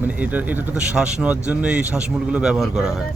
মানে এটা এটা তো শ্বাস নেওয়ার জন্য এই শ্বাসমূলগুলো ব্যবহার করা হয়।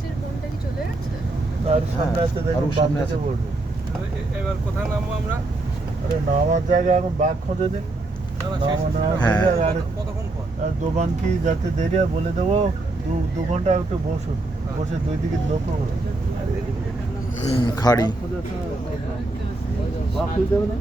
তার সামনে হ্যাঁ, আছে দেখুন আরও বাম দিকে পড়বে এবার কোথায় নামবো আমরা? আরে নামার জায়গা এখন বাঘ খোঁজে দিন। হ্যাঁ। দোকান কি যাতে দেরি হয় বলে দেবো দু দু ঘণ্টা একটু বসুন। বসে দুই দিকে লক্ষ্য করুন। খাড়ি। খোঁজার সময় বাঘ খুঁজে দেবে না?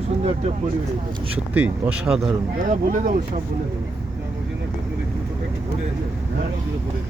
সুন্দর একটা পরিবেশ। সত্যি অসাধারণ। দাদা বলে দেবো সব বলে দেবো হ্যাঁ মানে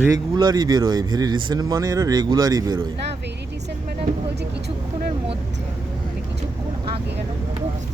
রেগুলারই বেরোয় ভেরি রিসেন্ট মানে এরা রেগুলারই বেরোয়। না ভেরি রিসেন্ট মানে আমি বলছি কিছুক্ষণের মধ্যে মানে কিছুক্ষণ আগে কেন খুব স্পষ্ট হ্যাঁ, আছে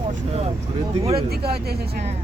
ভোরের দিকে হয়তো এসেছিল হ্যাঁ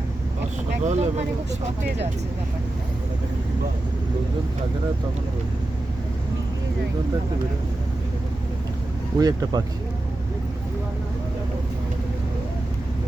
একদম মানে খুব সতেজ আছে। ব্যাপারটা। লোকজন থাকে না তখন। লোকজন থাকতে বেরোবে ওই একটা পাখি।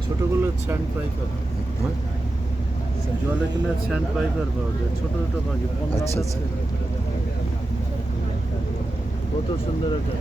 ছোটগুলো স্যান্ড পাইকার হ্যাঁ? জলে কিনা স্যান্ড পাইকার পাওয়া যায় ছোট ছোট পাখি আচ্ছা, আচ্ছা। কত সুন্দর একটা।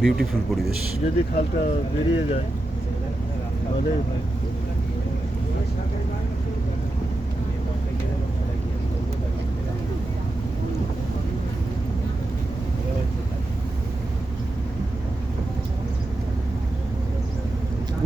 বিউটিফুল পরিবেশ। যদি খালটা বেরিয়ে যায়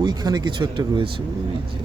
ওইখানে কিছু একটা রয়েছে ওই যে।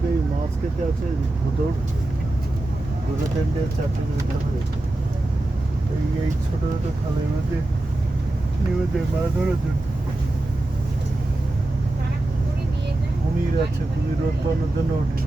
এর এই মাছ খেতে আছে ভুতর দুটো তিনটে চারটে করে খাবে এই এই ছোট ছোট খালের মধ্যে নেমে যায় মাছ ধরার জন্য কুমির আছে কুমির রোদ পাওয়ানোর জন্য ওঠে।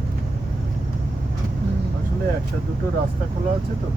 আসলে একটা দুটো রাস্তা খোলা আছে তো।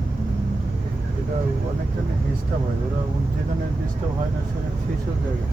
এটা অনেকটা ডিস্টার্ব হয়। ওরা যেখানে ডিস্টার্ব হয় না সেখানে সেই সব জায়গায়।